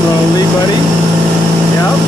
Slowly, buddy. Yep.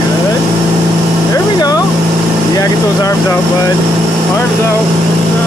Good. There we go. Yeah, get those arms out, bud. Arms out. So.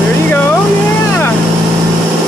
There you go. Yeah.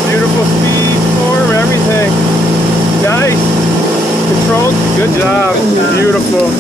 Beautiful speed, form, everything. Nice. Controlled. Good job. Beautiful.